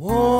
Oh,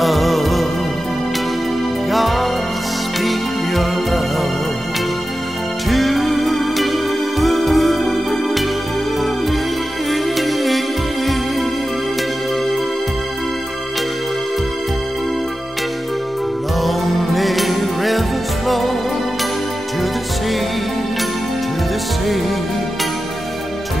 to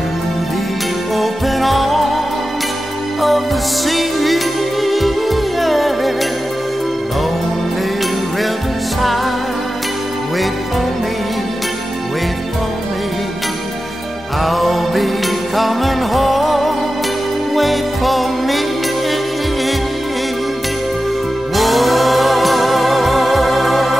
the open arms of the sea.